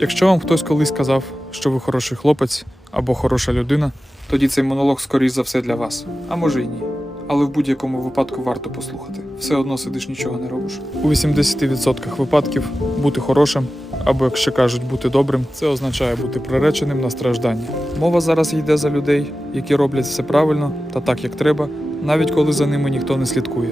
Якщо вам хтось колись сказав, що ви хороший хлопець або хороша людина, тоді цей монолог скоріш за все для вас, а може й ні. Але в будь-якому випадку варто послухати. Все одно сидиш нічого не робиш. У 80% випадків бути хорошим, або як ще кажуть, бути добрим, це означає бути приреченим на страждання. Мова зараз йде за людей, які роблять все правильно та так, як треба, навіть коли за ними ніхто не слідкує.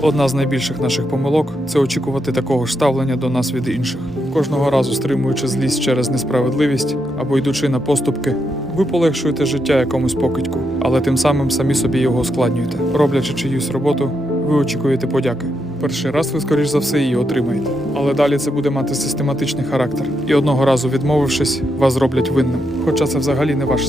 Одна з найбільших наших помилок це очікувати такого ж ставлення до нас від інших. Кожного разу стримуючи злість через несправедливість або йдучи на поступки, ви полегшуєте життя якомусь покидьку, але тим самим самі собі його ускладнюєте. Роблячи чиюсь роботу, ви очікуєте подяки. Перший раз ви, скоріш за все, її отримаєте. Але далі це буде мати систематичний характер. І одного разу відмовившись, вас зроблять винним. Хоча це взагалі не ваша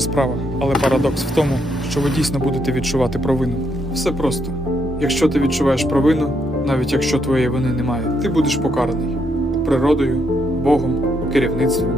справа. Але парадокс в тому, що ви дійсно будете відчувати провину. Все просто. Якщо ти відчуваєш провину, навіть якщо твоєї вини немає, ти будеш покараний природою, Богом, керівництвом,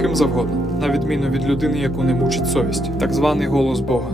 ким завгодно, на відміну від людини, яку не мучить совість, так званий голос Бога.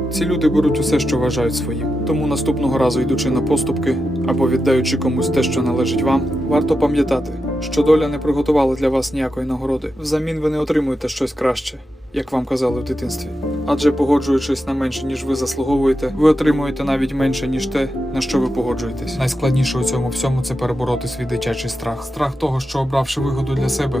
Ці люди беруть усе, що вважають своїм. Тому наступного разу, йдучи на поступки або віддаючи комусь те, що належить вам, варто пам'ятати, що доля не приготувала для вас ніякої нагороди. Взамін ви не отримуєте щось краще, як вам казали в дитинстві. Адже погоджуючись на менше, ніж ви заслуговуєте, ви отримуєте навіть менше, ніж те, на що ви погоджуєтесь. Найскладніше у цьому всьому це перебороти свій дитячий страх. Страх того, що обравши вигоду для себе,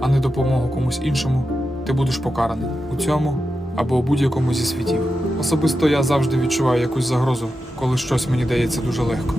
а не допомогу комусь іншому, ти будеш покараний у цьому або у будь-якому зі світів. Особисто я завжди відчуваю якусь загрозу, коли щось мені дається дуже легко.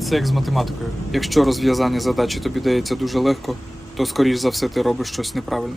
Це як з математикою. Якщо розв'язання задачі тобі дається дуже легко, то скоріш за все ти робиш щось неправильно.